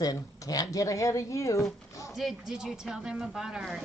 and can't get ahead of you. Did, did you tell them about our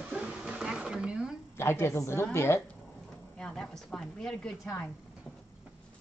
afternoon? I did a little sun? bit. Yeah, that was fun. We had a good time.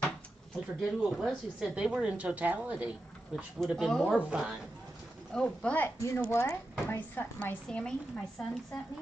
I forget who it was who said they were in totality, which would have been more Oh. fun. Oh, but you know what? My son, my Sammy, my son sent me.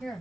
Here.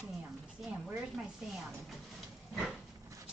Sam, Sam, where's my Sam?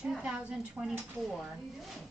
2024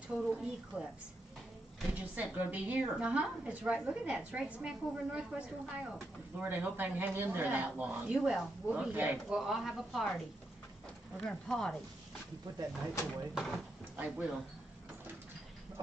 total eclipse. They just said it's gonna be here. Uh huh. It's right. Look at that. It's right smack over Northwest Ohio. Lord, I hope I can hang in there that long. You will. We'll be here. Okay. We'll all have a party. We're gonna party. You put that knife away. I will.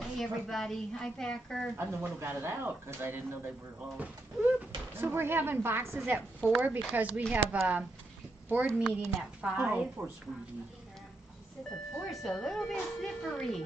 Hey everybody. Hi Packer. I'm the one who got it out because I didn't know they were all. So we're having boxes at four because we have a board meeting at Oh, five. poor sweetie. Said the floor's a little bit slippery.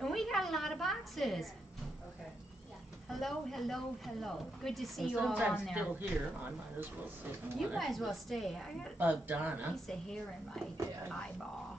And we got a lot of boxes. Okay. Hello, hello, hello. Good to see you all since I'm on there. still here, I might as well sit You might as well stay. I got Bug a Donna. piece of hair in my Yeah. eyeball.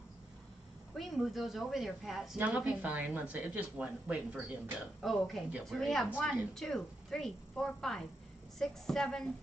We can move those over there, Pat. so No, you I'll be can- fine once I, just one, waiting for him to. Oh, okay. So we have to one, two, three, four, five, six, seven,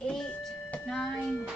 eight, nine,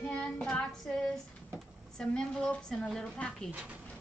ten boxes, some envelopes, and a little package.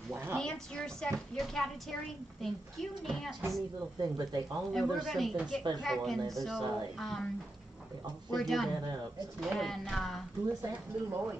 Wow. Nance, your sec, your category? Thank you, Nance. Tiny little thing, but they all know And we're there's gonna something get special on cracking, the other so, side. um, They all we're figure done. that out. That's Lloyd. and, uh, Who is that? Little Lloyd.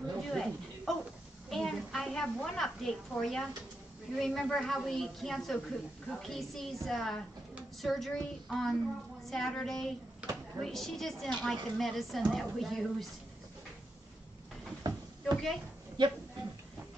we'll do it. Oh, and I have one update for you. You remember how we canceled Ku- Kukisi's, uh, surgery on Saturday? We, she just didn't like the medicine that we used. Okay? Yep.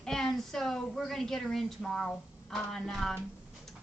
And so we're gonna get her in tomorrow on, um,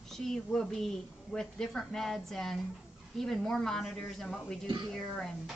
she will be with different meds and even more monitors than what we do here and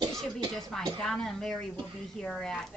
she should be just fine. Donna and Larry will be here at,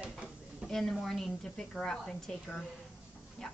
in the morning to pick her up and take her. Yeah.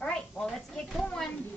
All right, well, let's get going.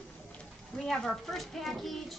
We have our first package.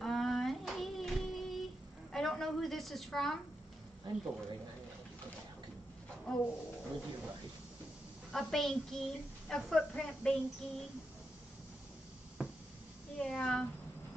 Uh, I don't know who this is from. I'm boring. I know. Oh, Live your life. a banky, a footprint banky. Yeah,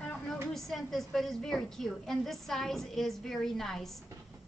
I don't know who sent this, but it's very cute. And this size is very nice.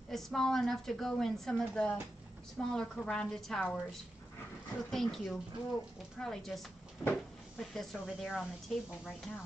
It's small enough to go in some of the smaller Kuranda towers. So thank you. We'll, we'll probably just put this over there on the table right now.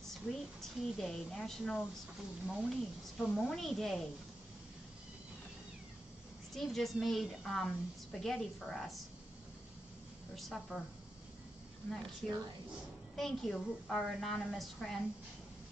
Sweet Tea Day, National Spumoni, Spumoni Day. Steve just made um, spaghetti for us for supper. Isn't that cute? Thank you, our anonymous friend.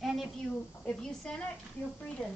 And if you if you send it, feel free to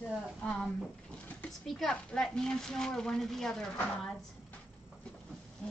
to um, speak up. Let Nance know or one of the other mods.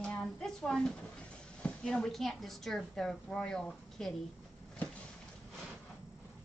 And this one, you know, we can't disturb the royal kitty.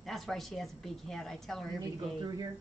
That's why she has a big head. I tell her You every need to go through here?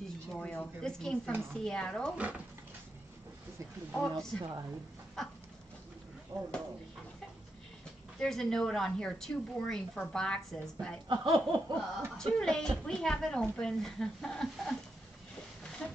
She's Check royal. This came from Seattle. It's like Oh, going outside. No. There's a note on here, too boring for boxes, but Oh. too late, we have it open.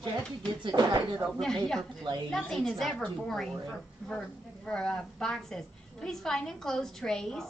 Jackie gets excited over Yeah, paper yeah. planes. Nothing It's is not ever too boring for, for, for, uh, boxes. Please find enclosed trays,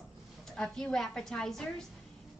a few appetizers,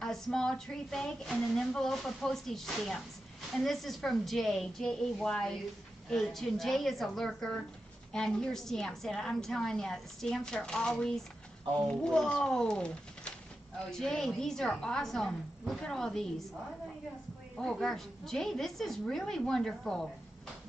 a small treat bag, and an envelope of postage stamps. And this is from Jay, J A Y H, and Jay is a lurker, and here's stamps, and I'm telling you, stamps are always, Always. whoa! Oh Jay, these are awesome. Look at all these. Oh gosh, Jay, this is really wonderful.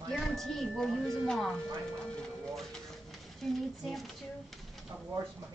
Guaranteed, we'll use them all. Do you need stamps too? I've washed my,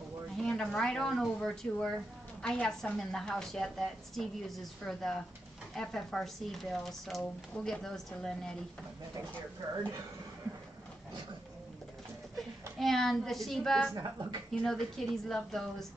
I've washed I hand them right on over to her. I have some in the house yet that Steve uses for the FFRC bills, so we'll give those to Lynette. my Medicare card. And the Sheba, not you know the kitties love those.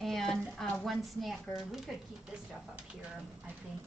And uh, one snacker. We could keep this stuff up here, I think,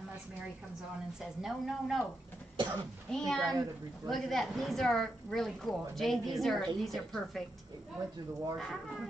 unless Mary comes on and says no, no, no. And look at that. These are really cool. Jay, these are these are perfect. Went through the washer.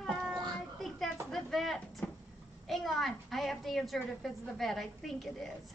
Ah, I think that's the vet. Hang on, I have to answer it if it's the vet. I think it is.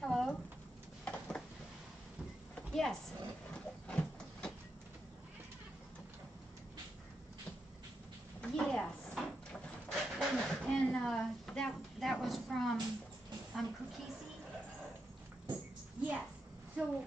Hello? Yes. Yes. And, and, uh, that, that was from, um, Kukisi? Yes, so,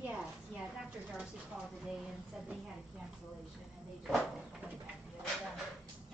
yes, yeah, Dr. Darcy called today and said they had a cancellation and they just went back to get it done.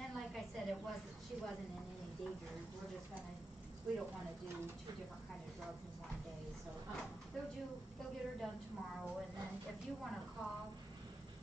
And like I said, it wasn't, she wasn't in any danger, we're just gonna, we don't wanna do two different kind of drugs in one day, so. Um, they'll do, they'll get her done tomorrow, and then if you wanna call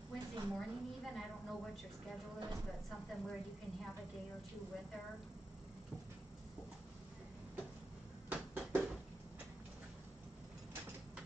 Wednesday morning even, I don't know what your schedule is, but something where you can have a day or two with her.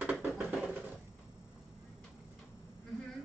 Okay. Mm-hmm.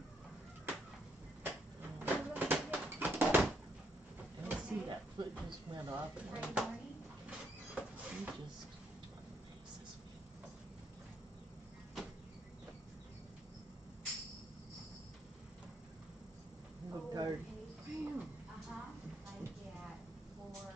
I see that foot just went off. and Friday morning? You just. Jesus. I'm tired. Uh-huh, like at four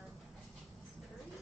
thirty?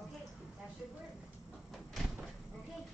Okay, that should work. Okay.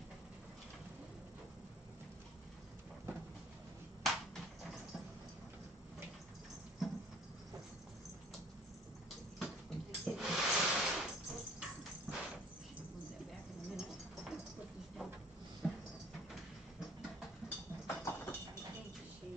I think she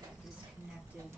got disconnected.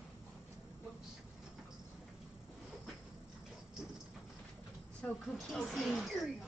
So Kukisi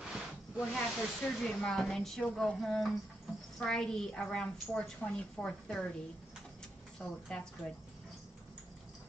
will have her surgery tomorrow, and then she'll go home Friday around 4:20, 4:30. So that's good.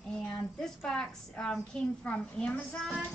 And this box, um, came from Amazon.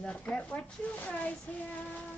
Look at what you guys have.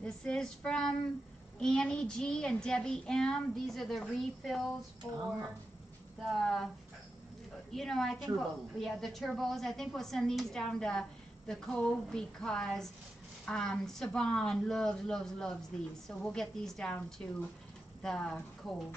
This is from Annie G and Debbie M. These are the refills for the, you know, I think, we'll- yeah, the turbos. I think we'll send these down to the Cove because, um, Saban loves, loves, loves these. So we'll get these down to the Cove.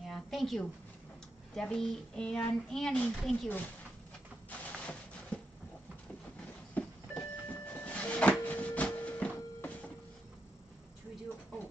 Yeah, thank you. Debbie and Annie, thank you. Should we do, oh,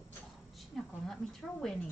she's not gonna let me throw any.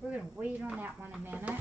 We're gonna wait on that one a minute.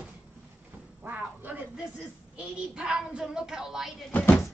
Wow, look at, this is eighty pounds and look how light it is.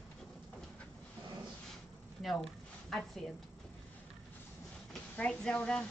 No, I fibbed. Right, Zelda?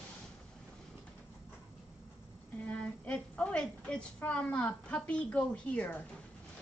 And it, oh, it, it's from, uh, Puppy Go Here.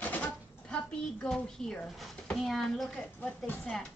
Pup- Puppy Go Here. And look at what they sent.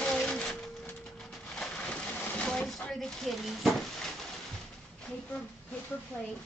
Toys. Toys for the kitties. Paper, paper plate.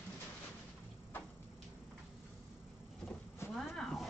Wow.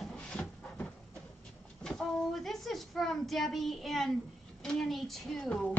Oh, this is from Debbie and Annie too.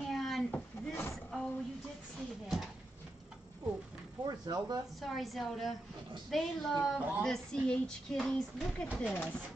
And this, oh, you did see that. Oh, poor Zelda. Sorry, Zelda. They love the CH kitties. Look at this.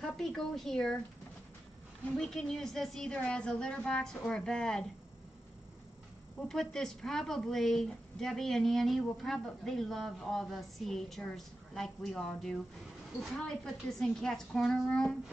Puppy go here. And we can use this either as a litter box or a bed. We'll put this probably, Debbie and Annie will probably, they love all the CHers like we all do. We'll probably put this in Cat's Corner Room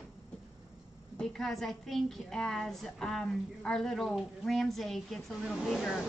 because I think as um, our little Ramsey gets a little bigger,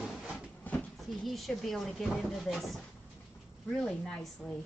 see, he should be able to get into this really nicely.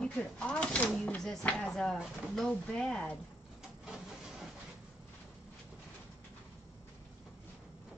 You could also use this as a low bed.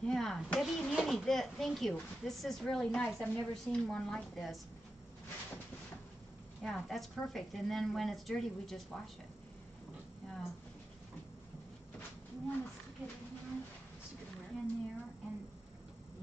Yeah, Debbie and Annie, th- thank you. This is really nice. I've never seen one like this. Yeah, that's perfect. And then when it's dirty, we just wash it. Yeah. You wanna stick it in there? Stick it In there, and,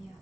yeah.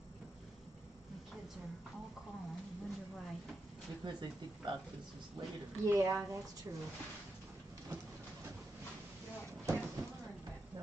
The kids are all calling, I wonder why. Because they think about this is later. Yeah, that's true.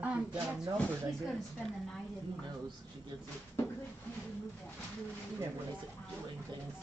Um, she's that's- them I he's gonna guess. spend the night in Who there. knows? She gets it. Could maybe move that blue. You never know. that Doing things.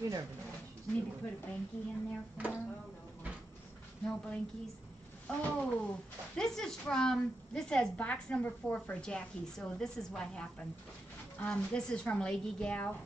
You never know. She's Maybe still- put a banky in there for him? No blankies? Oh, this is from, this says box number four for Jackie, so this is what happened. Um, this is from Leggy Gal,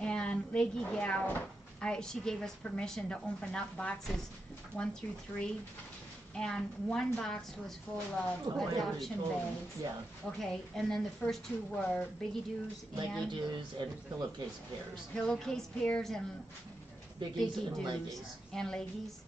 and Leggy Gal, I, she gave us permission to open up boxes one through three. and one box was full of Oh, I already adoption told him. bags. Yeah, Okay, and then the first two were Biggie Doos leggy and doos and pillowcase pairs, pillowcase pairs and biggies Biggie and Doos leggies, and leggies.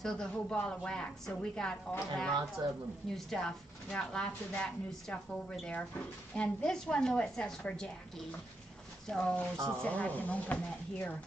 So the whole ball of wax. So we got all and that lots of them. new stuff. Got lots of that new stuff over there. And this one though it says for Jackie. So she said I can Oh. open that here.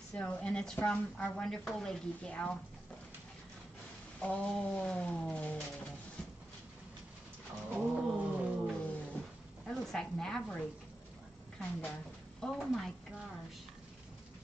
So and it's from our wonderful leggy gal. Oh. Oh. That looks like Maverick, kinda. Oh my gosh.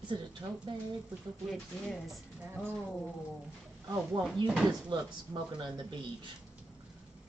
Is it a tote bag with the It wheels? is. That's Oh. Oh, won't you just look smoking on the beach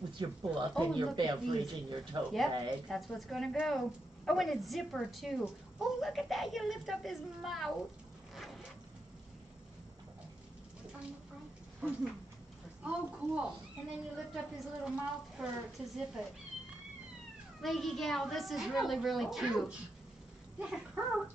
with your book Oh, and your look at beverage these. and your tote Yep. bag? That's what's gonna go. Oh, and it's zipper too. Oh, look at that. You lift up his mouth. Oh, cool. And then you lift up his little mouth for to zip it. Leggy gal, this is really, really oh, cute. That hurt.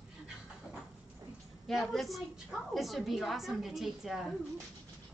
Yeah, That was this my toe. this would be Yeah, awesome to that take to is-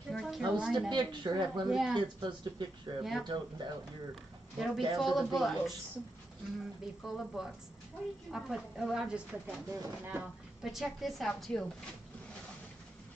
North Post a Carolina. picture, have one of Yeah. the kids post a picture of you Yep. toting out your. It'll be down to full the of beach. books. Mm, be full of books. What did you I'll put, oh, I'll just put that there for now. But check this out too.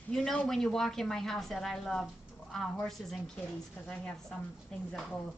You know when you walk in my house that I love uh, horses and kitties because I have some things of both.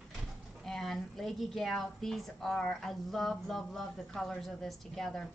And Leggy Gal, these are, I love, love, love the colors of this together.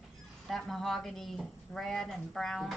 That mahogany red and brown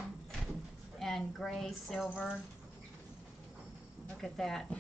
and gray, silver. Look at that.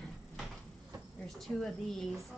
There's two of these.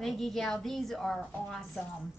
Leggy Gal, these are awesome.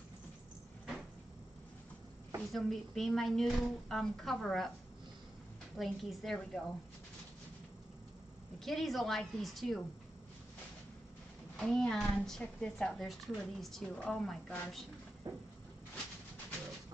These will be, be my new, um, cover-up blankies, there we go. The kitties will like these too. And check this out, there's two of these too, oh my gosh.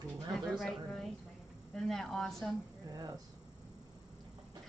Cool. I How have those right, are. Roy? Isn't that awesome? Yes.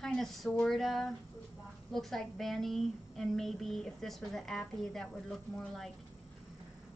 Kinda sorta, looks like Benny, and maybe if this was an Appy, that would look more like,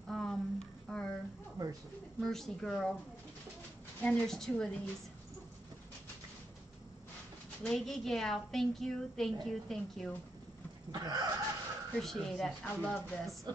um, our Mercy. Mercy Girl. And there's two of these. Leggy gal, thank you, thank you, thank you. Appreciate it. I love this.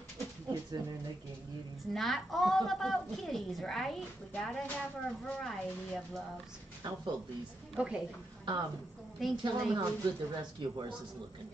He gets in there and they can't get It's him. not all about kitties, right? We gotta have our variety of loves. I'll fold these. Okay, Um, thank you, tell them how Leggy. good the rescue horse is looking.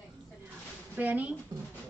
Benny?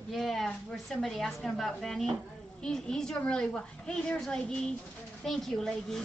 Yeah, where's somebody asking about Benny? He, he's doing really well. Hey, there's Leggy. Thank you, Leggy.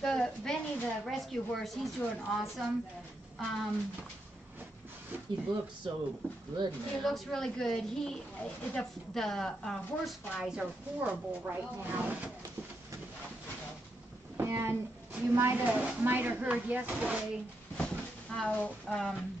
The Benny, the rescue horse, he's doing awesome. Um, He looks so good now. he looks really good. He, uh, the, the uh, horse flies are horrible right now. And you might have, might have heard yesterday how, um,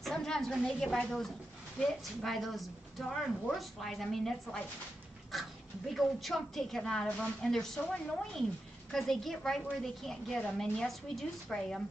sometimes when they get by those bit, by those darn horse flies, I mean, it's like a big old chunk taken out of them, and they're so annoying, cause they get right where they can't get them, and yes, we do spray them.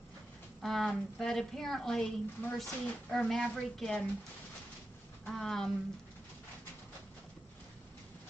Um, but apparently Mercy, or Maverick and, um.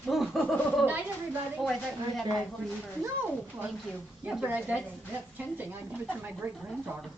Good night, everybody. Oh, I thought you had my horse first. No. Thank you. Yeah, but I, that's, that's tempting. I give it to my great granddaughter.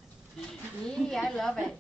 Yee, I love it.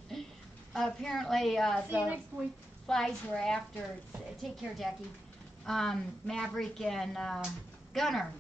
Apparently, uh, See you the next week. flies were after, take care, Jackie, um, Maverick and, uh, Gunner.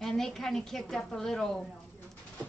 And they kinda kicked up a little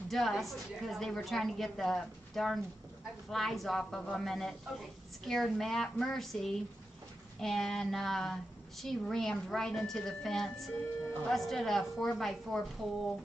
dust, cause they were trying to get the darn flies off of them, and it scared Matt Mercy. And, uh, she rammed right into the fence, busted a four by four pole,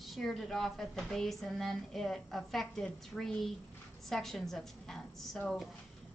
sheared it off at the base, and then it affected three sections of fence. So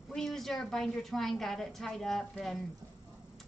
we used our binder twine, got it tied up, and,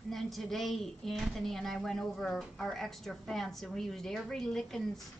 and then today Anthony and I went over our extra fence, and we used every licking s-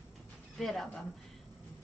bit of them.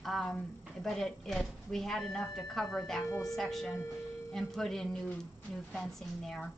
Um, but it, it, we had enough to cover that whole section and put in new, new fencing there.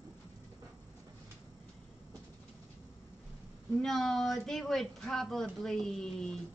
No, they would probably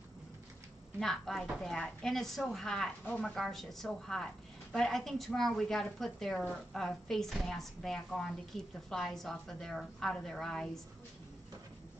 not like that. And it's so hot. Oh my gosh, it's so hot. But I think tomorrow we gotta put their, uh, face mask back on to keep the flies off of their, out of their eyes.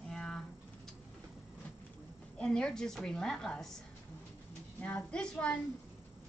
Yeah. And they're just relentless. Now, this one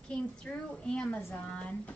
came through Amazon.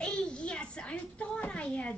Hey, yes, I thought I had,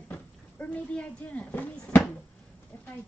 or maybe I didn't. Let me see if I.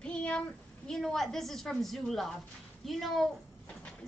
Pam, you know what? This is from Zula. You know,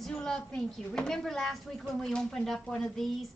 Zula, thank you. Remember last week when we opened up one of these?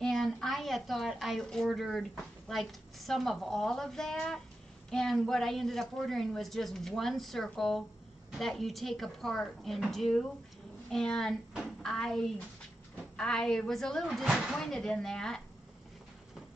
And I had thought I ordered like some of all of that. And what I ended up ordering was just one circle that you take apart and do. And I I was a little disappointed in that.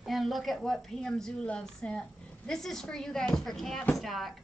And look at what PM Zulove sent. This is for you guys for cat stock.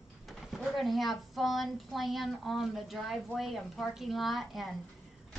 We're gonna have fun playing on the driveway and parking lot and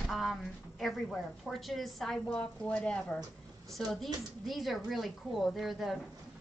um, everywhere, porches, sidewalk, whatever. So these these are really cool. They're the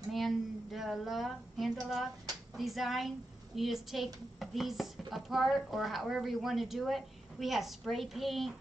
mandala mandala design. You just take these apart or however you want to do it. We have spray paint,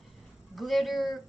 glitter.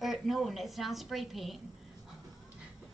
Uh, no, it's not spray paint.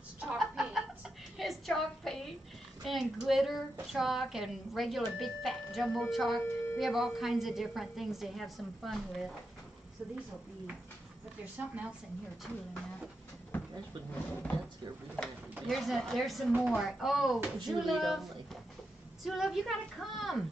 It's chalk paint. it's chalk paint and glitter chalk and regular big fat jumbo chalk. We have all kinds of different things to have some fun with. So these will be, but there's something else in here too, Lynette. That's when we're, that's here, read that. There's a, there's some more. Oh, You read Zulov. Zulov, you gotta come.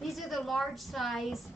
These are the large size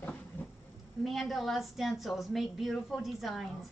mandala stencils, make beautiful designs.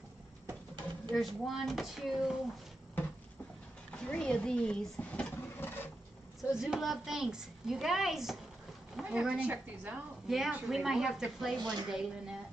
There's one, two, three of these. So Zulov, thanks. You guys, I might We're have running- to check these out. yeah, sure we might work. have to play one day, Lynette.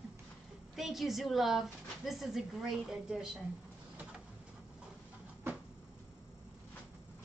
Thank you, Zulov. This is a great addition.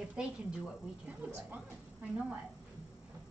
If they can do it, we can That do looks it. fun. I know it.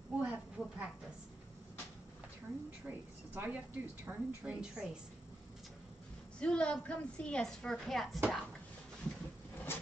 We'll have, we'll practice Turn and trace. That's all you have to do is turn and trace. and trace. Zulov, come see us for cat stock.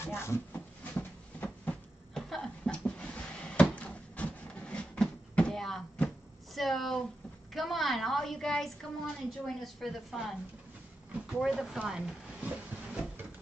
Yeah. Yeah, so, come on, all you guys, come on and join us for the fun, for the fun.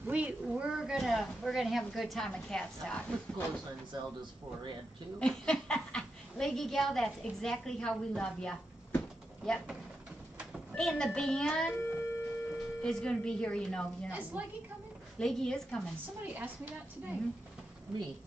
We, we're gonna, we're gonna have a good time at cat stock. With clothes on Zelda's forehead too. Leggy gal, that's exactly how we love ya. Yep. And the band is gonna be here, you know, you know. Is Leggy coming? Leggy is coming. Somebody asked me that today. Mhm. Me.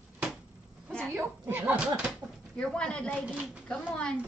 Was Yeah. it you? You're wanted, Leggy. Come on.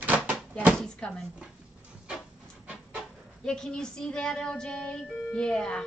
Yeah, she's coming. Yeah, can you see that, LJ? Yeah.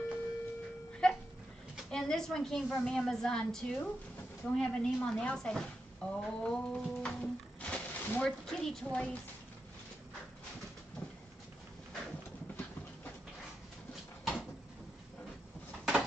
And this one came from Amazon too. Don't have a name on the outside. Oh, more kitty toys. I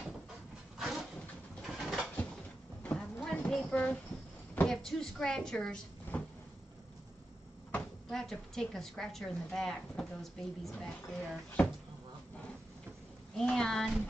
have one paper. We have two scratchers. We'll have to take a scratcher in the back for those babies back there. And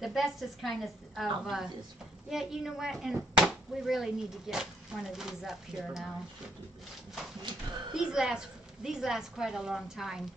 me. the bestest kind of, I'll of do uh, this. yeah, you know what, and we really need to get one of these up here now. She'll do this. These last, these last quite a long time.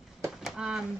Um,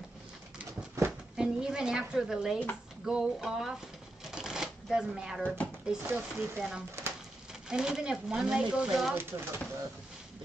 and even after the legs go off, doesn't matter, they still sleep in them. And even if one And then leg they goes play off, with the- the-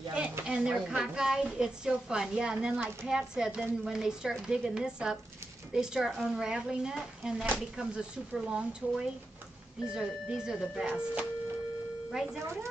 the and, other and they're playing with it. cockeyed, it's still fun, yeah, and then like Pat said, then when they start digging this up, they start unraveling it, and that becomes a super long toy. These are, these are the best. Right, Zelda? So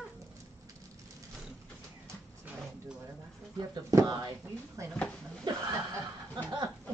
I can do whatever. You have to fly. You can clean them.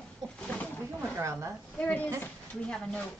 We can work around that. There it is. We have a note.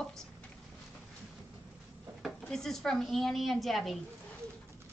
Oops. This is from Annie and Debbie.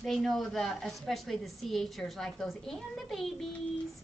They know the, especially the CHers, like those, and the babies.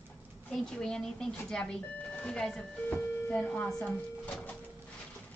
Thank you, Annie. Thank you, Debbie. You guys have been awesome.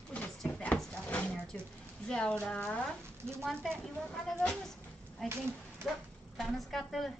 We'll just stick that stuff in there too. Zelda, you want that? You want one of those? I think, look, Donna's got the,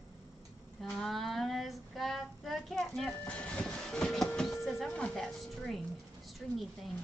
Donna's got the catnip. She says, I want that string, stringy thing.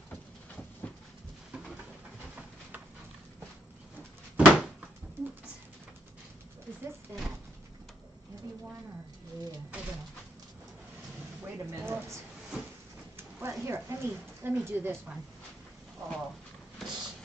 Oops. Is this that heavy one or? Yeah. I don't know. Wait a minute. Oops. Well, here, let me, let me do this one. Oh.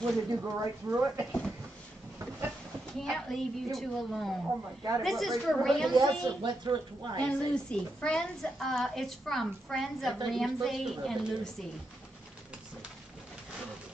What did you go right through it? Can't leave you two Oh alone. Oh my God. it This went is right for through it. Ramsey. Yes, it went through it twice. And Lucy, friends, uh, it's from Friends I of thought you were supposed to Ramsey rub and it in. Lucy.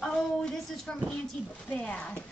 Oh, this is from Auntie Beth.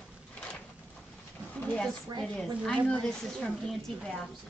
Yes, Scratch it when is. you I know this is from. Auntie Beth.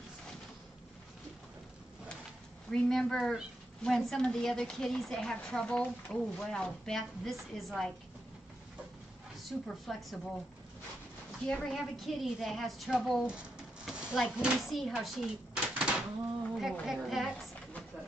Remember when some of the other kitties that have trouble? Oh, well, Beth, this is like super flexible. If you ever have a kitty that has trouble, like Lucy, how she Oh. peck, peck, pecks,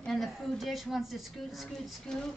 and the food dish wants to scoot, scoot, scoot,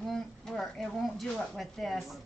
won't work, it won't do it with this.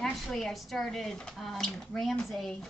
Actually, I started, um, Ramsay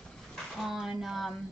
on, um,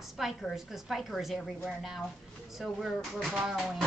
Spikers, cause Spiker is everywhere now, so we're, we're borrowing.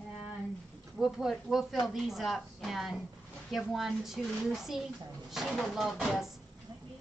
And we'll put, we'll fill these up and give one to Lucy, she will love this.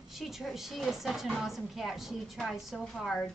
She tr- she is such an awesome cat, she tries so hard.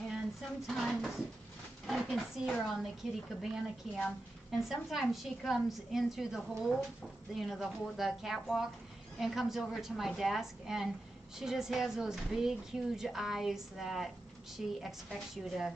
And sometimes you can see her on the kitty cabana cam, and sometimes she comes in through the hole, you know, the hole, the catwalk, and comes over to my desk, and she just has those big, huge eyes that she expects you to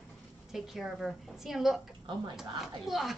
take care of her. See, and look, Oh my God. Ugh.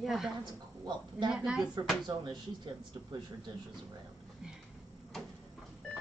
Yeah, that's cool. Isn't That'd that be nice? good for Pizona. She tends to push her dishes around.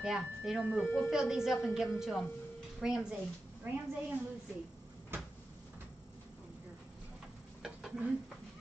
yeah, they don't move. We'll fill these up and give them to them. Ramsey. Ramsey and Lucy. Hmm?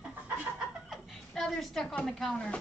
now they're stuck on the counter.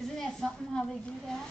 Isn't that something how they do that?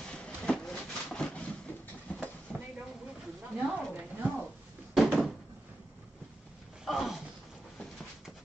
They don't move for nothing. No, do no. Oh,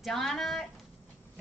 Donna,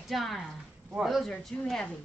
Donna, What? those are too heavy.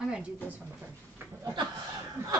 I'm gonna do this one first.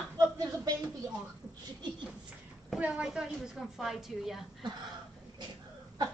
Look, there's a baby on. Jeez. Well, I thought he was gonna fly to you.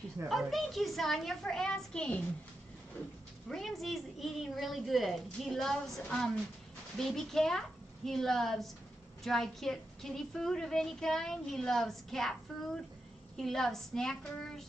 She's not Oh, right. thank you, Sonia, for asking. Ramsey's eating really good. He loves um, baby cat. He loves dry kit kitty food of any kind. He loves cat food. He loves snackers.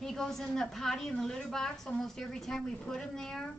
He goes in the potty in the litter box almost every time we put him there.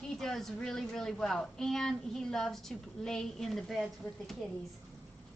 He does really, really well. And he loves to lay in the beds with the kitties.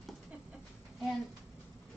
And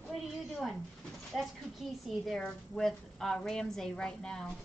what are you doing? That's Kukisi there with uh, Ramsay right now.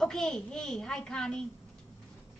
Okay, hey, hi Connie.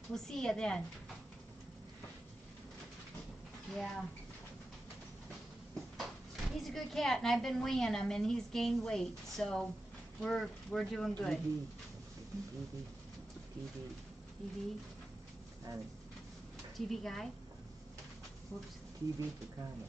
We'll see you then. Yeah. He's a good cat, and I've been weighing him, and he's gained weight, so we're we're doing good. TV. TV. TV. TV. TV guy. Whoops. TV for Connie.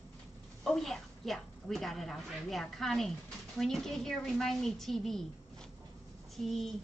Oh yeah, yeah, we got it out there. Yeah, Connie, when you get here, remind me TV. TV.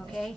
Okay?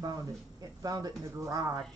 Found it. It found it in the garage.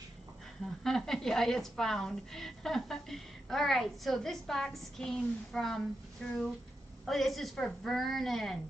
yeah, it's found. All right, so this box came from through. Oh, this is for Vernon.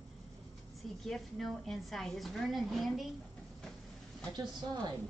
See, gift note inside. Is Vernon handy? I just signed.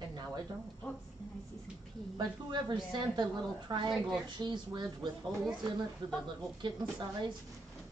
And now I don't. Oops, and I see some pee. But whoever Yeah, sent the little triangle there. cheese wedge with holes in it for the little kitten size,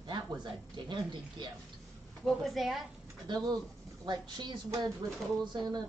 that was a dandy gift. what was that? The little, like cheese wedge with holes in it,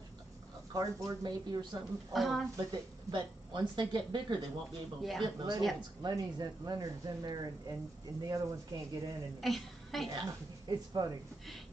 cardboard maybe or something. Oh, Uh-huh. But they, but once they get bigger, they won't be able to Yeah. fit in those Lenny- holes. Lenny's in, Leonard's in there and, and, and the other ones can't get in and Yeah. it's funny.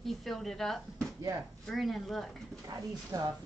he filled it up. Yeah, Vernon, look. God, he's tough.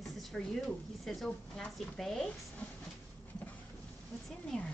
This is for you. He says, oh, plastic bags? What's in there?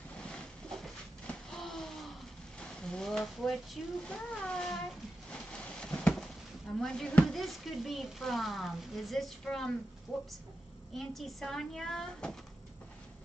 Look what you got. I wonder who this could be from. Is this from, whoops, Auntie Sonia?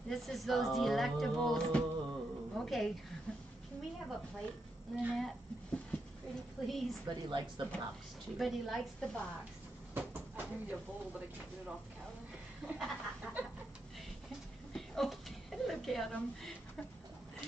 This is those delectables. Oh. Okay. Can we have a plate, Lynette? Pretty please. But he likes the box too. But he likes the box. I'll give you a bowl, but I can't get it off the counter. oh, look at him.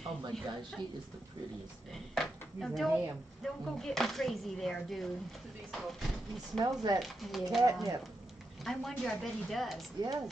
Oh my gosh, he is the prettiest thing. He's Now a don't- ham. Don't go getting crazy there, dude. He smells that Yeah. catnip. I wonder, I bet he does. Yes.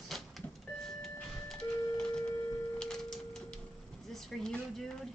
Is this for you, dude?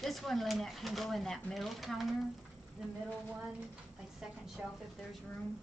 This one, Lynette, can go in that middle counter, the middle one, like second shelf if there's room.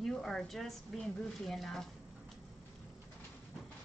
You are just being goofy enough.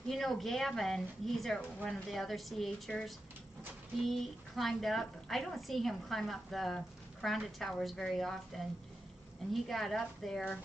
You know Gavin, he's our, one of the other CHers. He climbed up, I don't see him climb up the Kuranda Towers very often. And he got up there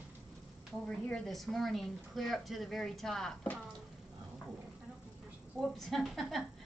over here this morning, clear up to the very top. Um, Oh, I don't think you're supposed Whoops.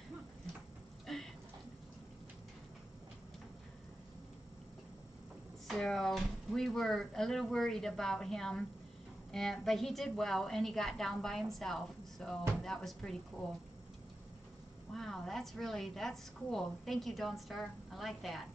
So, we were a little worried about him, and, but he did well, and he got down by himself, so that was pretty cool. Wow, that's really, that's cool. Thank you, Dawn Star, I like that.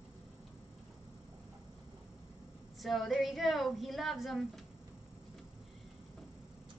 So, there you go, he loves them.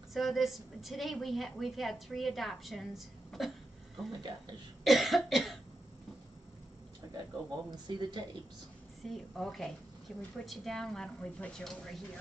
So this, today we had, we've had three adoptions. oh my gosh. I gotta go home and see the tapes. See, okay, can we put you down? Why don't we put you over here?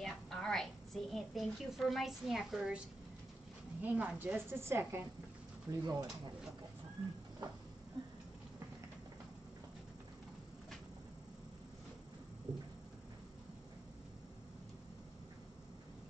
Yeah, all right. See, and thank you for my snackers. Hang on just a second. Where you going? I gotta look at something.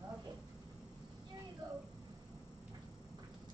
Okay. Here you go.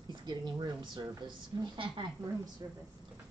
He's getting room service. Room service.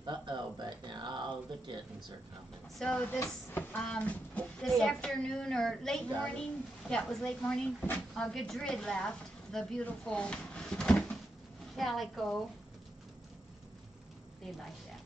Uh-oh, but now the kittens are coming. So this, um, this Okay. afternoon or late Got it. morning, yeah, it was late morning, uh, Gadrid left, the beautiful calico. They like that.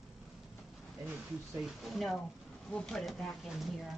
Any too safe for? No, we'll put it back in here.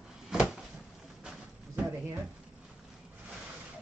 Is that a hint?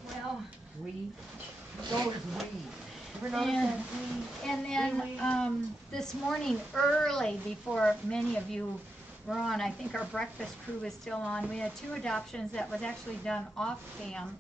Well, We? So is we. Ever notice and, and then, um, this morning, early, before many of you were on, I think our breakfast crew was still on, we had two adoptions that was actually done off cam.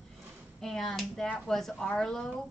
And that was Arlo,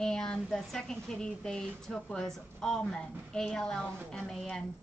and the second kitty they took was Allman, A-L-L-M-A-N.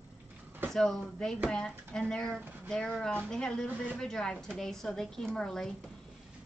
So they went, and they're, they're, um, they had a little bit of a drive today, so they came early.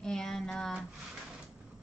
And, uh,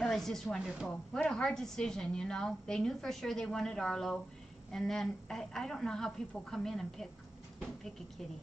it was just wonderful. What a hard decision, you know? They knew for sure they wanted Arlo, and then, I, I don't know how people come in and pick, pick a kitty.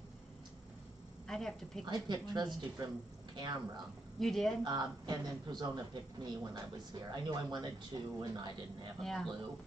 I'd have to pick I picked 20. Trusty from camera, You did? um, and then Puzona picked me when I was here. I knew I wanted to, and I didn't have Yeah. a clue.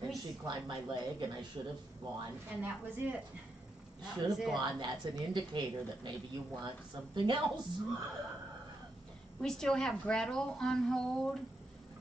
And We she s- climbed my leg and I should have gone. And that was it. That Should was have it. gone, that's an indicator that maybe you want something else. We still have Gretel on hold.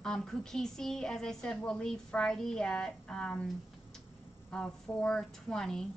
Um, Kukisi, as I said, will leave Friday at, um, uh, four twenty.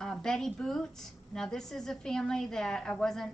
Uh, Betty Boots, now this is a family that I wasn't,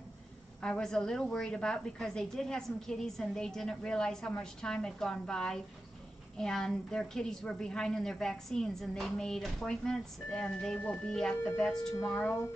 I was a little worried about because they did have some kitties and they didn't realize how much time had gone by. And their kitties were behind in their vaccines and they made appointments and they will be at the vets tomorrow.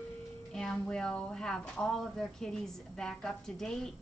And we'll have all of their kitties back up to date.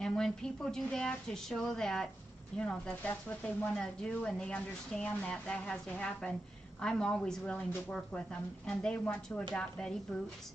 And when people do that to show that, you know, that that's what they wanna do and they understand that that has to happen, I'm always willing to work with them. And they want to adopt Betty Boots.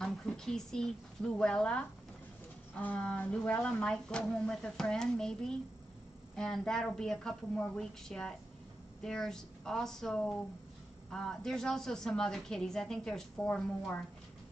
Um, Kukisi, Luella. Uh, Luella might go home with a friend, maybe. And that'll be a couple more weeks yet. There's also, uh, there's also some other kitties. I think there's four more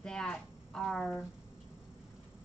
that are,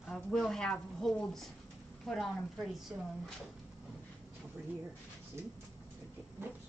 uh, will have holds put on them pretty soon. Over here, see? Whoops.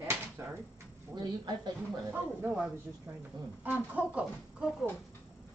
Yeah, sorry. Well, you, I thought you wanted it. Oh, no, I was just trying to, Um, Coco, Coco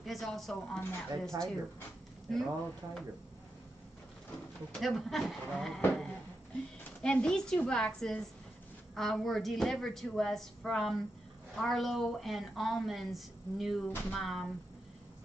is also on that that list tiger. too. They're Hmm? all tiger. And these two boxes, uh, were delivered to us from Arlo and Allman's new mom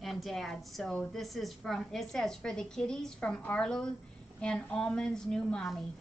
and dad. So this is from, it says for the kitties from Arlo and Allman's new mommy.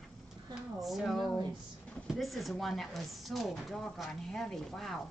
Oh, So- nice. This is the one that was so doggone heavy, wow.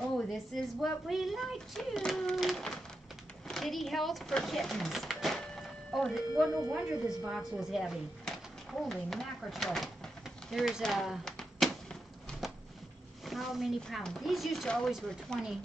Oh, this is what we like to. Kitty health for kittens. Oh, well, no wonder this box was heavy. Holy mackerel. There's a, how many pounds? These used to always were twenty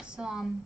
some.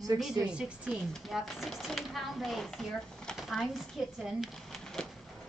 and These are Sixteen. sixteen, yep, sixteen pound bags here. Iams kitten.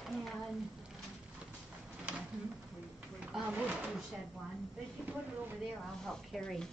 And mm-hmm. uh, we'll, we'll shed one, but if you put it over there, I'll help carry.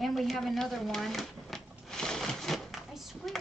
And we have another one.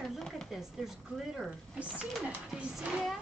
I look at this, there's glitter. I seen that. Did you see that?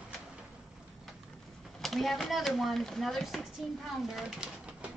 We have another one, another sixteen pounder.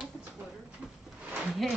Hope it's glitter.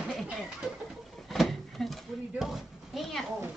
What are you doing? And Oh,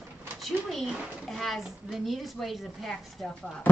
Chewy has the neatest ways to pack stuff up.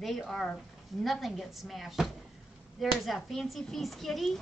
They are, nothing gets smashed. There's a Fancy Feast kitty.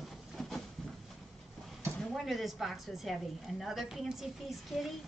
No wonder this box was heavy. Another Fancy Feast kitty.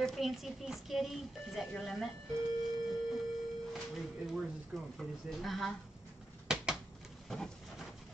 Another Fancy Feast kitty. Is that your limit? where, where's this going, Kitty City? Uh-huh.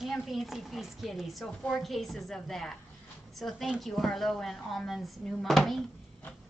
And Fancy Feast kitty, so four cases of that. So thank you, Arlo and Allman's new mommy.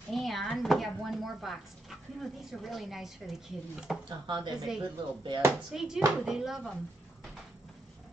And we have one more box. You know, these are really nice for the kitties. Uh-huh, they Cause make they- good little beds. They do, they love them.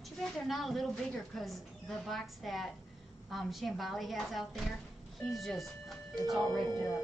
Too bad they're not a little bigger, cause the box that, um, Shambali has out there, he's just, it's all ripped up.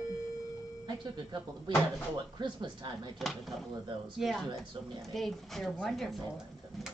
I took a couple, we had, a- oh, at Christmas time, I took a couple of those, cause you had so many. They, they're wonderful. yeah.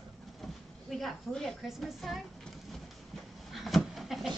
We got food at Christmas time? It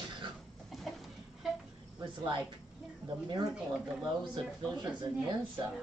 was like the miracle of the loaves and fishes and then some.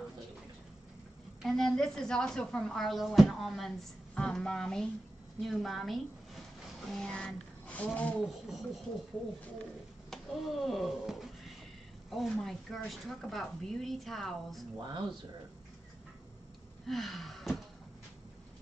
And then this is also from Arlo and Allman's um, mommy, new mommy. And oh, Oh, gosh, talk about beauty towels. wowzer.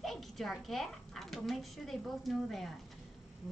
Thank you, Dark Cat. I will make sure they both know that.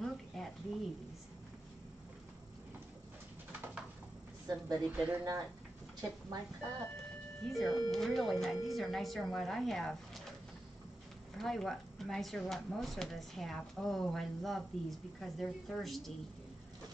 Look at these. Somebody better not tip my cup. These are really nice. These are nicer than what I have. Probably what nicer than what most of us have. Oh, I love these because they're thirsty.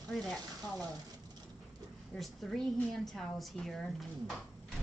Look at that color. There's three hand towels here. Mm.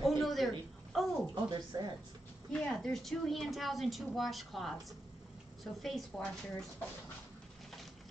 Oh, no, they're- Oh, Oh, they're sets. yeah, there's two hand towels and two washcloths. So face washers.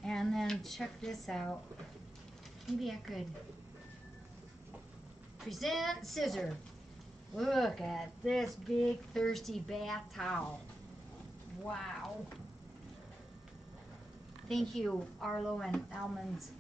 And then check this out. Maybe I could present scissor. Look at this big thirsty bath towel. Wow. Thank you, Arlo and Allman's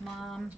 mom.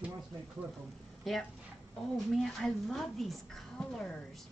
She wants me to clip them. Yep. Oh man, I love these colors.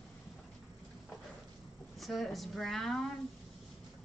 So it was brown,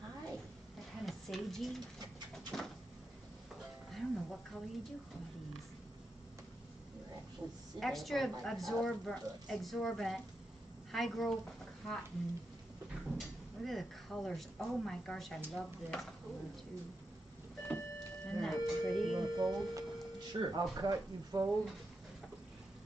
Hi. that kind of sagey. I don't know what color you do for these. You're actually sitting Extra on absorb, absorbent, hygro cotton. Look at the colors. Oh my gosh, I love this color too. Isn't that pretty? wanna fold? Sure. I'll cut, you fold.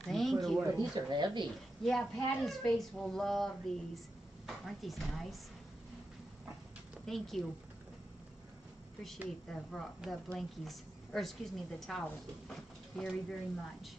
Thank put you. away. But these are heavy. Yeah, Patty's face will love these. Aren't these nice? Thank you. Appreciate the ro- the blankies, or excuse me, the towels, very, very much.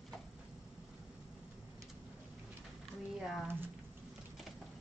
We, uh,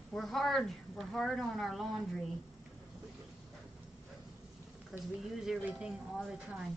we're hard, we're hard on our laundry. Cause we use everything all the time.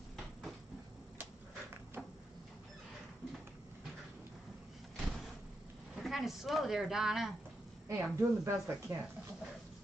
You're kinda slow there, Donna. Hey, I'm doing the best I can.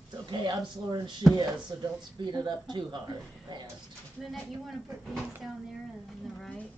It's okay, I'm slower than she is, so don't speed it up too hard, fast. Lynette, you wanna put these down there on the right?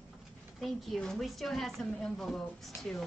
Thank you, and we still have some envelopes too.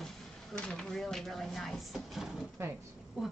Those are really, really nice. Thanks. I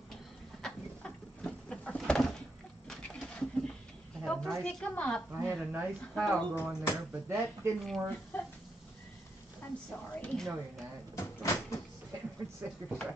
had Help her nice, pick them up. I had a nice pile growing there, but that didn't work. I'm sorry. No, you're not. Don't say you're sorry.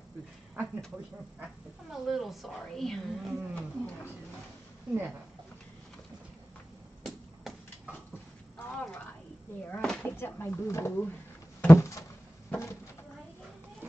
I know you're not. I'm a little sorry. Mm. No. All right, there, I picked up my boo-boo.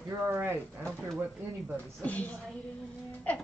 You're all right. I don't care what anybody says.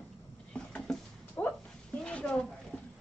Whoop, here you go.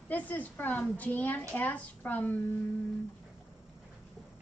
This is from Jan S. from,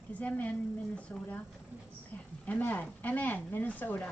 is that MN Minnesota? MN, MN, Minnesota.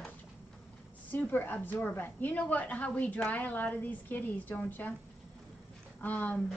Super absorbent. You know what, how we dry a lot of these kitties, don't you? Um,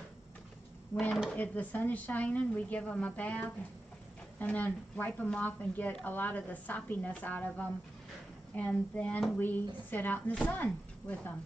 when if the sun is shining, we give them a bath and then wipe them off and get a lot of the soppiness out of them. And then we sit out in the sun with them.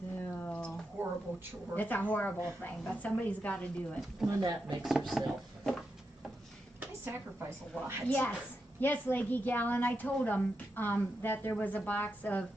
So, Horrible chore. it's a horrible thing, but somebody's gotta do it. Lynette makes herself. I sacrifice a lot. Yes, yes, Leggy Gal, and I told him, um, that there was a box of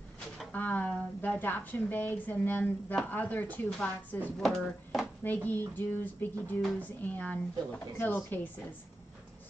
uh, the adoption bags, and then the other two boxes were Leggy Doos, Biggie Doos, and Pillowcases. pillowcases.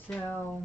So,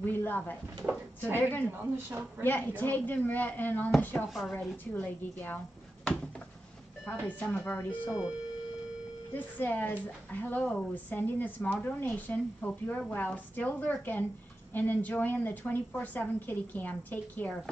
we love it. So they're Tagged gonna, on the shelf, ready yeah, to it go. tagged and re- and on the shelf already too, Leggy Gal. Probably some have already sold. This says, hello, sending a small donation, hope you are well, still lurking and enjoying the twenty-four seven kitty cam, take care.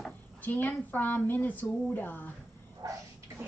Jan from Minnesota.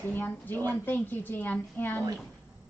Jan, Jan, thank you, Jan, and,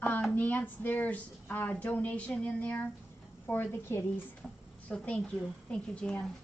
uh, Nance, there's a donation in there for the kitties, so thank you, thank you, Jan.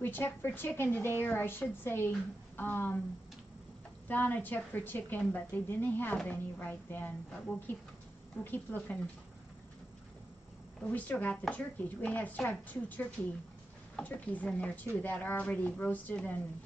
We checked for chicken today, or I should say, um, Donna checked for chicken, but they didn't have any right then, but we'll keep, we'll keep looking. But we still got the turkey, we have, still have two turkey, turkeys in there too, that are already roasted and,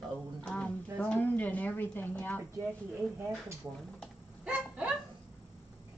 Boned. um, boned and everything, yeah. But Jackie ate half of one.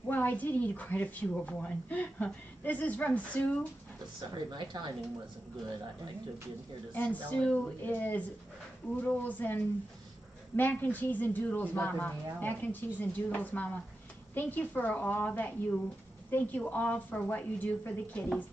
Well, I did eat quite a few of one. This is from Sue, Sorry, my timing wasn't good. I'd like to have been here to and smell Sue it. is oodles and mac and cheese and doodles, helping mama. me out. Mac and cheese and doodles, mama. Thank you for all that you, thank you all for what you do for the kitties.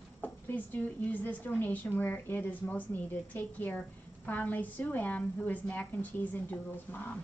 Please do use this donation where it is most needed. Take care. Fondly, Sue M., who is mac and cheese and doodles mom.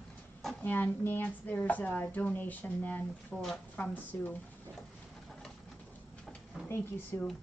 And Nance, there's a donation then for, from Sue. Thank you, Sue.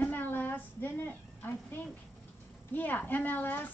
MLS, didn't it, I think, yeah, MLS,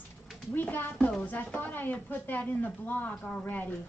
we got those. I thought I had put that in the blog already,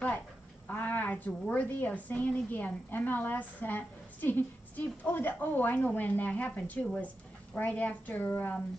but, ah, it's worthy of saying again. MLS sent, Steve, Steve, oh, the, oh, I know when that happened too, was right after, um,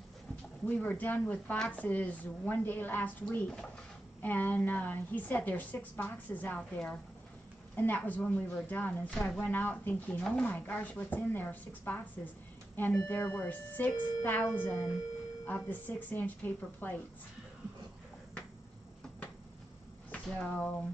we were done with boxes one day last week. And, uh, he said there's six boxes out there. And that was when we were done. And so I went out thinking, oh my gosh, what's in there? Six boxes. And there were six thousand of the six inch paper plates. So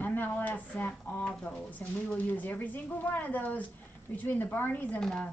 MLS sent all those and we will use every single one of those between the Barneys and the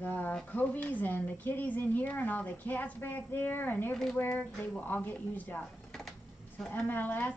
the Cobies and the kitties in here and all the cats back there and everywhere, they will all get used up. So MLS,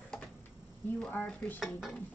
you are appreciated.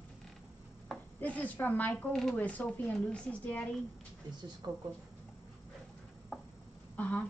This is from Michael, who is Sophie and Lucy's daddy. This is Coco? Uh-huh,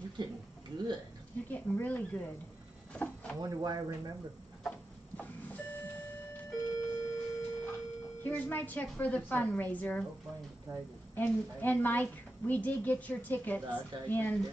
You're getting good. you're getting really good. I wonder why I remember. Here's my check for the fundraiser. Fine, tiger. And, and Mike, we did get your tickets in,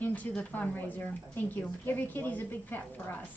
into the fundraiser. Thank you. Give your kitties a big pat for us.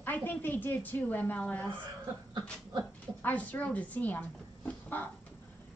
I think they did too, MLS. I was thrilled to see them.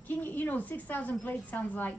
Can you, you know, six thousand plates sounds like,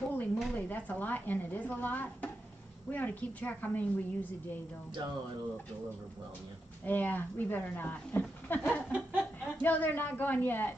holy moly, that's a lot, and it is a lot. We ought to keep track how many we use a day though. Oh, it'll, it'll overwhelm you. Yeah, we better not. No, they're not gone yet.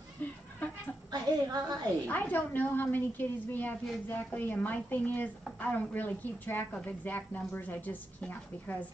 Hey, hi. I don't know how many kitties we have here exactly, and my thing is, I don't really keep track of exact numbers, I just can't, because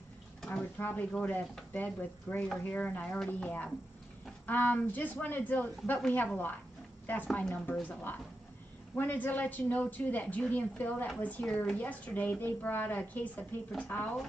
I would probably go to bed with grayer hair, and I already have. Um, just wanted to, but we have a lot, that's my numbers a lot. Wanted to let you know too, that Judy and Phil that was here yesterday, they brought a case of paper towels,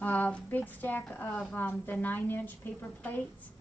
a big stack of, um, the nine inch paper plates,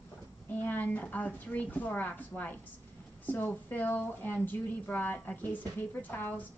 and, uh, three Clorox wipes. So Phil and Judy brought a case of paper towels,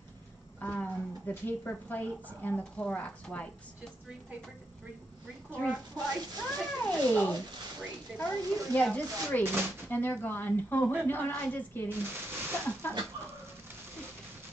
um, the paper plates, and the Clorox wipes. Just three paper, three, three. Clorox wipes. Hi. Three. How are you? Yeah, just three, and they're gone. No, no, no, I'm just kidding.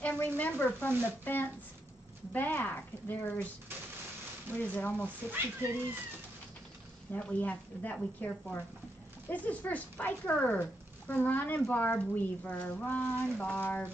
And remember, from the fence back, there's, what is it, almost sixty kitties that we have, that we care for. This is for Spiker, from Ron and Barb Weaver. Ron, Barb.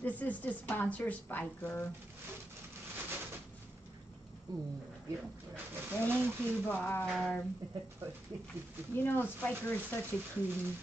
This is to sponsor Spiker. Thank you, Barb. You know, Spiker is such a cutie.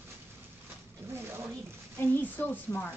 Lloyd. And he's so smart.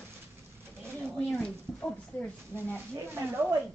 Hey, Mary, oops, there's Lynette. There's my Lloyd.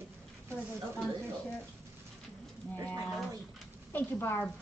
For the sponsorship? Yeah. Thank you, Barb.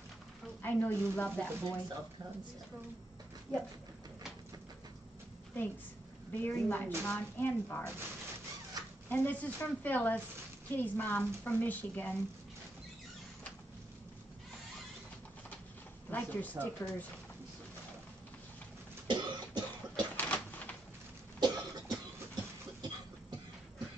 I know you love that boy. Self-concept. Thanks very much, Ron and Barb. And this is from Phyllis, Kitty's mom from Michigan. Like your stickers.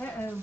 Uh-oh.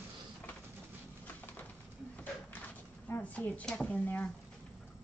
I don't see a check in there.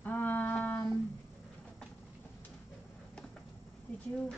Um, did you,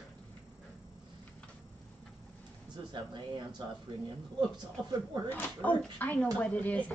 Is how my hands off bring envelopes off and we're in oh, church. I know what it is.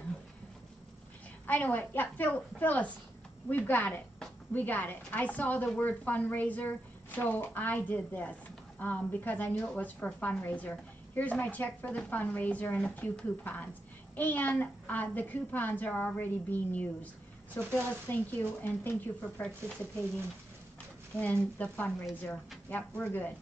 I know it, yeah, Phil, Phyllis, we've got it, we got it. I saw the word fundraiser, so I did this, um, because I knew it was for fundraiser. Here's my check for the fundraiser and a few coupons. And, uh, the coupons are already being used. So Phyllis, thank you, and thank you for participating in the fundraiser. Yep, we're good.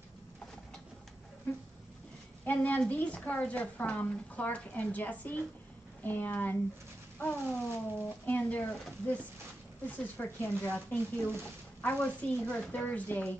And then these cards are from Clark and Jesse, and, oh, and they're, this, this is for Kendra, thank you. I will see her Thursday,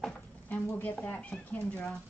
and we'll get that to Kendra.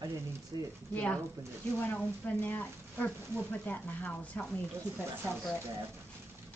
I didn't even see it until Yeah. I opened it. Do you wanna open that, or we'll put that in the house, help me This keep is it the house separate. staff.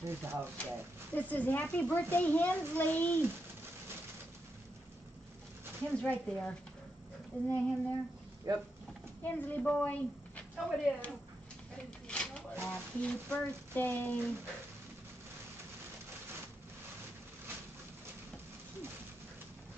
There's the house back. This is happy birthday Hensley. Him's right there. Isn't that him there? Yep. Hensley boy, Oh, it is. I didn't see the color. happy birthday.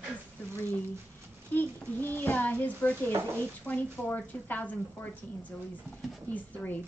He's three. He, he, uh, his birthday is eight twenty-four, two thousand fourteen, so he's, he's three.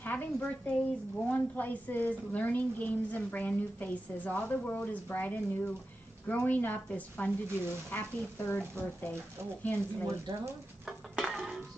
Having birthdays, going places, learning games and brand new faces. All the world is bright and new. Growing up is fun to do. Happy third birthday, Oh, you were Hensley.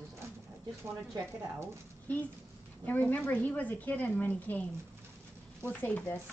Done? This is- I just wanna check it out. He's, and remember, he was a kitten when he came. We'll save this.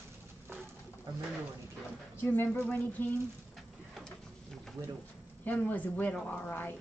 I remember when he came. Do you remember when he came? He was widow. Him was a widow, all right.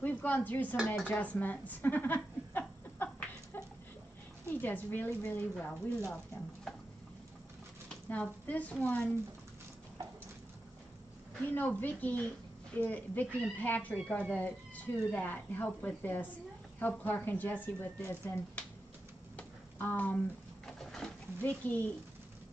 We've gone through some adjustments. he does really, really well. We love him. Now this one, you know, Vicky, Vicky and Patrick are the two that help with this, help Clark and Jesse with this, and um, Vicky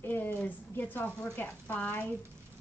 is gets off work at five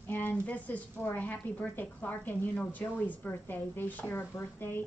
and this is for a happy birthday Clark and you know Joey's birthday. They share a birthday.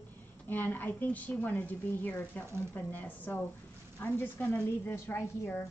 And I think she wanted to be here to open this. So I'm just gonna leave this right here.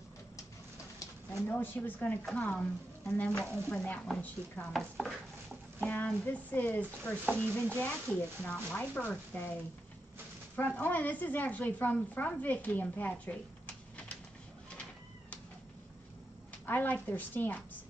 I know she was gonna come and then we'll open that when she comes. And this is for Steve and Jackie. It's not my birthday. From oh and this is actually from from Vicky and Patrick. I like their stamps.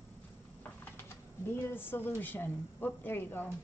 Be the solution. Whoop, there you go.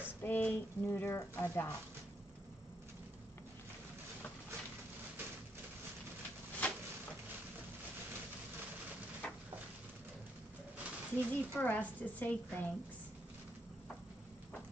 Spay, neuter, adopt. It's easy for us to say thanks.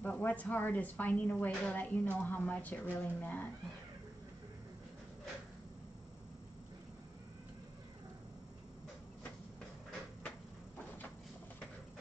But what's hard is finding a way to let you know how much it really meant.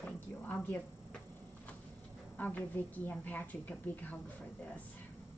Thank you. I'll give, I'll give Vicky and Patrick a big hug for this.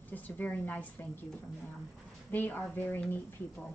Just a very nice thank you from them. They are very neat people,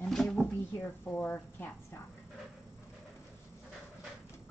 and they will be here for cat stock.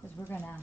Cause we're gonna,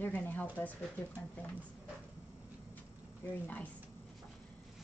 they're gonna help us with different things. Very nice.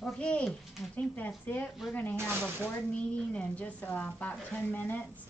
Okay, I think that's it. We're gonna have a board meeting in just uh, about ten minutes.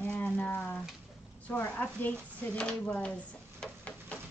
And, uh, so our updates today was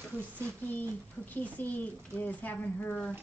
Kusiki, Kukisi is having her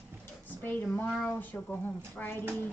spay tomorrow, she'll go home Friday.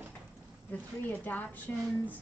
The three adoptions,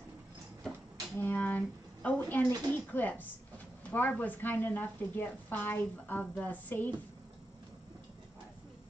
and, oh, and the eclipse. Barb was kind enough to get five of the safe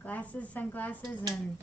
glasses, sunglasses, and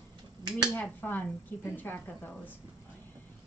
we had fun keeping track of those.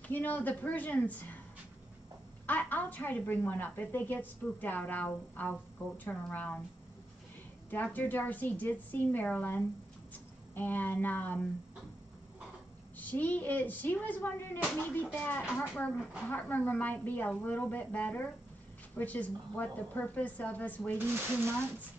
You know, the Persians, I, I'll try to bring one up. If they get spooked out, I'll, I'll go turn around. Dr. Darcy did see Marilyn. And, um, she is, she was wondering if maybe that heart murmur, heart murmur might be a little bit better, which is what the purpose of us waiting two months.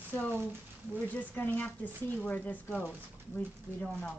So we're just gonna have to see where this goes. We, we don't know.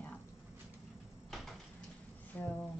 Yeah. So,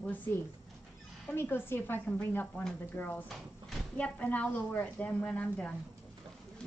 we'll see. Let me go see if I can bring up one of the girls. Yep, and I'll lower it then when I'm done.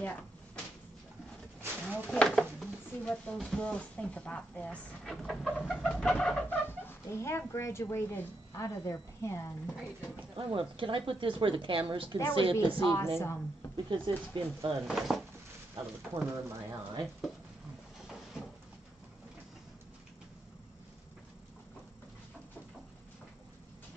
Yeah. Okay, let's see what those girls think about this. They have graduated out of their pen. I will, can I put this where the cameras can That see would it be this evening? awesome. Because it's been fun, out of the corner of my eye.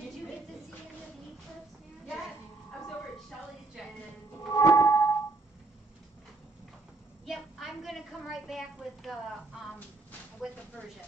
Did you get to see any of the eclipse, Mary? Yes, I was over at Shelley's and Yep, I'm gonna come right back with the, um, with the version.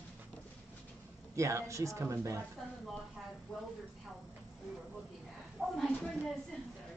Yeah, and, she's um, coming back. My son-in-law had welder's helmets we were looking at. Oh my goodness,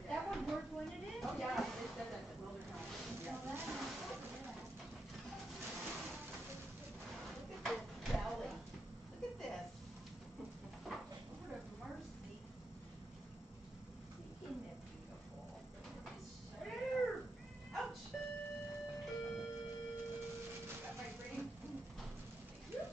that would work, wouldn't it? Oh, yeah, it said that, the welder helmet. Yeah. Look at this belly. Look at this. Lord of mercy. Isn't it beautiful? Sure. Ouch. Got my ring. Thank you.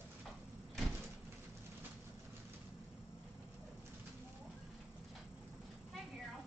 Hi, Meryl.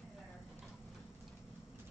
Hey there.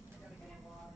I gotta get a lot.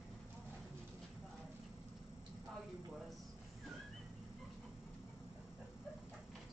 Oh, you was.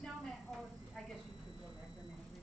No, man, oh, I guess you could go back there, maybe.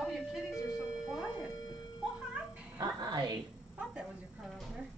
Oh, your kitties are so quiet. Well, hi, Pat. Hi. Thought that was your car out there.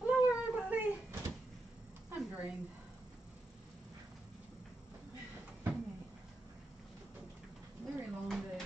Hello, everybody. I'm drained. Very long day.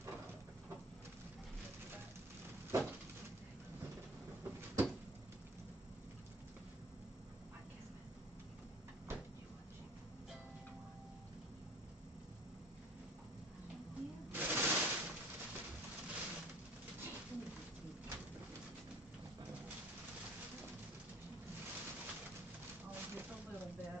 Oh, just a little bit.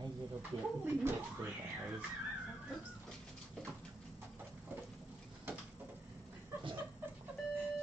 A little bit. Holy moly. eyes.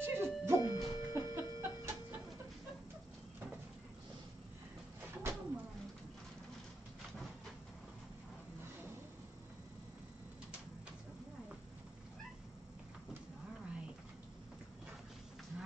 She just boom. my. All right.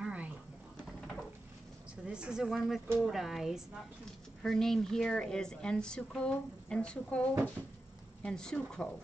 All right. So this is the one with gold eyes. Her name here is Ensuko, Ensuko, Ensuko.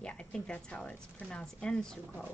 Yeah, I think that's how it's pronounced, Ensuko.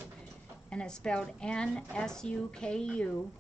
And it's spelled N-S-U-K-U.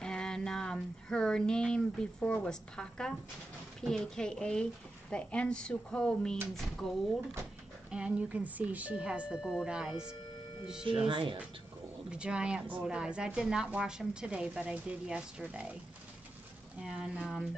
And, um, her name before was Paka, P-A-K-A, but Ensuko means gold. And you can see she has the gold eyes. She's Giant gold. giant gold eyes. I did not wash them today, but I did yesterday. And um,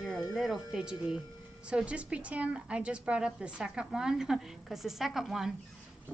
you're a little fidgety. So just pretend I just brought up the second one, because the second one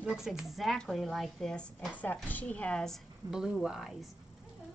looks exactly like this, except she has blue eyes.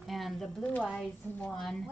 And the blue eyes one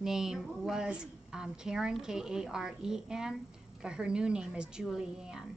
name was um, Karen, K-A-R-E-N, but her new name is Julianne.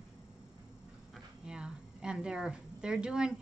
Yeah, and they're they're doing.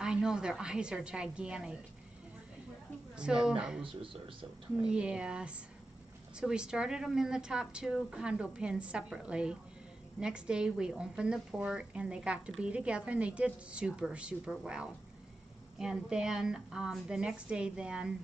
I know their eyes are gigantic. So And that noses are so tiny. yes, so we started them in the top two condo pins separately. Next day we opened the port and they got to be together and they did super super well. And then um, the next day then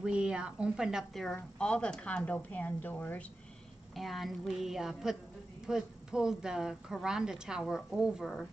we uh, opened up their all the condo pan doors and we uh, put put pulled the Kuranda tower over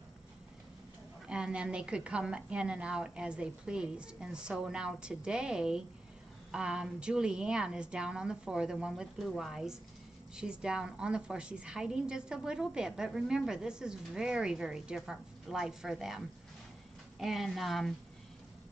and then they could come in and out as they pleased. And so now today, um, Julianne is down on the floor, the one with blue eyes. She's down on the floor. She's hiding just a little bit, but remember, this is very, very different life for them. And um,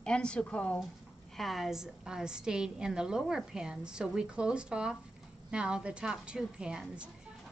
Ensuko has uh, stayed in the lower pens, so we closed off now the top two pens.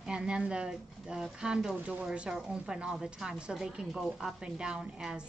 And then the, the condo doors are open all the time, so they can go up and down as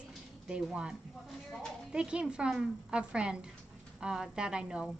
they want. They came from a friend uh, that I know.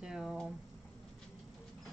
So,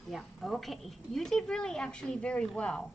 yeah, okay. You did really actually very well.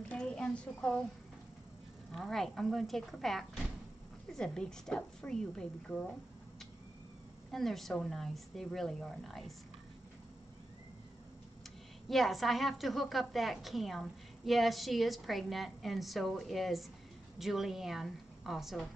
Okay, and. Okay, All right, I'm going to take her back. This is a big step for you, baby girl. And they're so nice. They really are nice. Yes, I have to hook up that cam. Yes, she is pregnant, and so is Julianne also.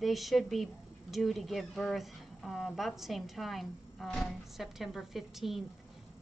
They should be due to give birth uh, about the same time, uh, September 15th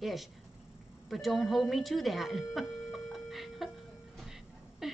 ish. But don't hold me to that.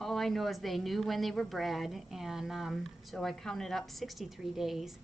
All I know is they knew when they were bred, and um, so I counted up 63 days.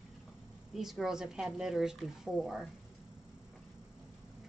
These girls have had litters before.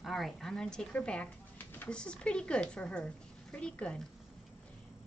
All right, I'm going to take her back. This is pretty good for her. Pretty good.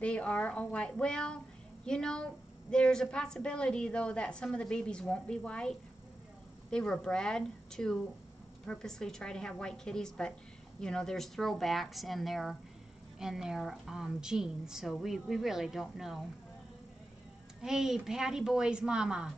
They are all white. Well, you know, there's a possibility, though, that some of the babies won't be white. They were bred to purposely try to have white kitties, but, you know, there's throwbacks in their in their um, genes, so we, we really don't know. Hey, Patty Boy's mama.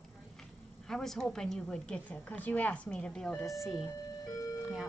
I was hoping you would get to, because you asked me to be able to see. Yeah,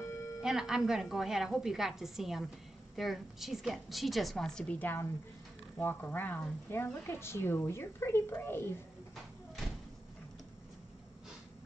and I'm going to go ahead. I hope you got to see them. They're, she's get, she just wants to be down walk around. Yeah, look at you. You're pretty brave.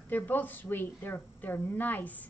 They're both sweet. They're they're nice,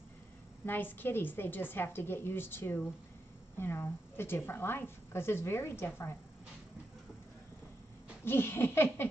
nice kitties. They just have to get used to, you know, the different life because it's very different. Yeah.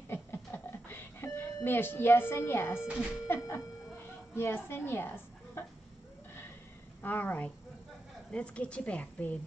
Mish, yes and yes. yes and yes. All right. Let's get you back, babe.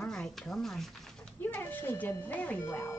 All right, come on. You actually did very well.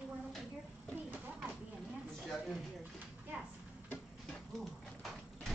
You want over here? Hey, that might be an answer. Yes.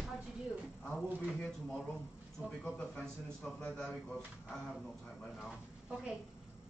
How'd you do? I will be here tomorrow to pick up the fencing and stuff like that because I have no time right now. Okay,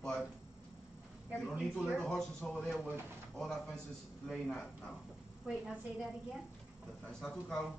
But you don't need everything's to let the horses over there with all that fences laying out now. Wait, now say that again? The fence está tocado,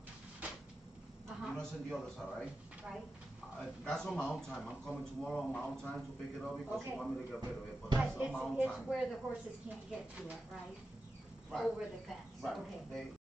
Uh-huh, you know, it's in the other side, right? right. I, that's on my own time. I'm coming tomorrow on my own time to pick it up because Okay. you want me to get rid of it, but But that's on it's, my own it's time. where the horses can't get to it, right? Right. Over the fence, Right, okay. they,